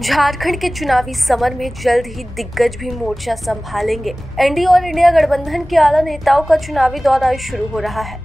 झारखंड के चुनावी समर में जल्द ही दिग्गज भी मोर्चा संभालेंगे। एनडीए और इंडिया गठबंधन के आला नेताओं का चुनावी दौरा शुरू हो रहा है।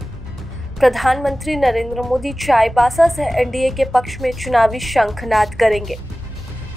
प्रधानमंत्री नरेंद्र मोदी चाईबासा से एनडीए के पक्ष में चुनावी शंखनाद करेंगे।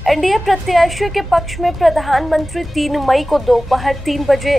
एनडीए प्रत्याशियों के पक्ष में प्रधानमंत्री तीन मई को दोपहर तीन बजे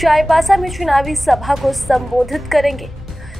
चाईबासा में चुनावी सभा को संबोधित करेंगे।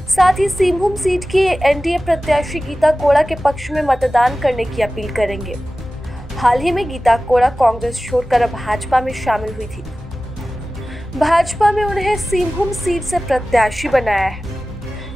साथ ही सिंहभूम सीट की एनडीए प्रत्याशी गीता कोड़ा के पक्ष में मतदान करने की अपील करेंगे। हाल ही में गीता कोड़ा कांग्रेस छोड़कर भाजपा में शामिल हुई थी। भाजपा में उन्हें सिंहभूम सीट से प्रत्याशी बनाया है।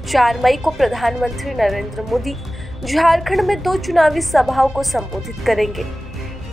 चार मई को प्रधानमंत्री नरेंद्र मोदी झारखंड में दो चुनावी सभाओं को संबोधित करेंगे।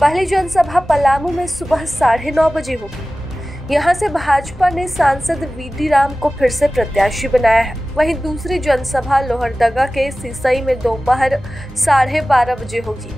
पहली जनसभा पलामू में सुबह साढ़े नौ बजे होगी। यहाँ से भाजपा ने सांसद वी राम को फिर से प्रत्याशी बनाया है। वहीं दूसरी जनसभा लोहरदगा के सिसई में दोपहर साढ़े बारह बजे होगी।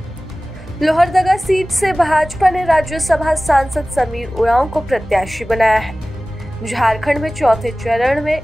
लोहरदगा सीट से भाजपा ने राज्यसभा सांसद समीर उरांव को प्रत्याशी बनाया है। झारखंड में चौथे चरण में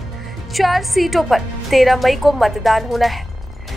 चार सीटों पर 13 मई को मतदान होना है।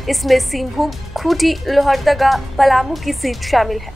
इसमें सिंहभूम, खूंटी, लोहरदगा, पलामू की सीट शामिल है।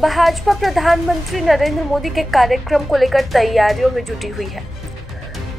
भाजपा प्रधानमंत्री नरेंद्र मोदी के कार्यक्रम को लेकर तैयारियों में जुटी हुई है।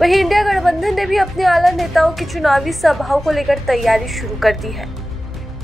वहीं इंडिया गठबंधन ने भी अपने आला नेताओं की चुनावी सभाओं को लेकर तैयारी शुरू कर दी है।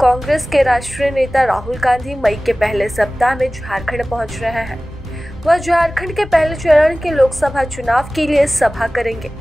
कांग्रेस के राष्ट्रीय नेता राहुल गांधी मई के पहले सप्ताह में झारखंड पहुँच रहे हैं। वह झारखंड के पहले चरण के लोकसभा चुनाव के लिए सभा करेंगे।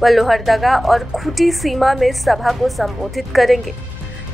वह लोहरदगा और खूटी सीमा में सभा को संबोधित करेंगे।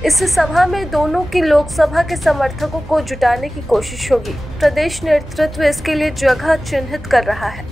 इस सभा में दोनों की लोकसभा के समर्थकों को जुटाने की कोशिश होगी। प्रदेश नेतृत्व इसके लिए जगह चिन्हित कर रहा है।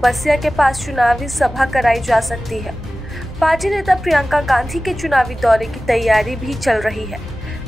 बसिया के पास चुनावी सभा कराई जा सकती है। पार्टी नेता प्रियंका गांधी के चुनावी दौरे की तैयारी भी चल रही है।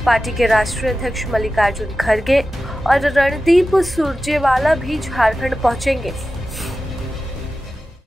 पार्टी के राष्ट्रीय अध्यक्ष मल्लिकार्जुन खड़गे और रणदीप सुरजेवाला भी झारखंड पहुँचेंगे।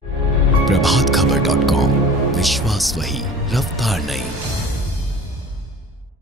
प्रभात खबर डॉट कॉम, विश्वास वही, रफ्तार नहीं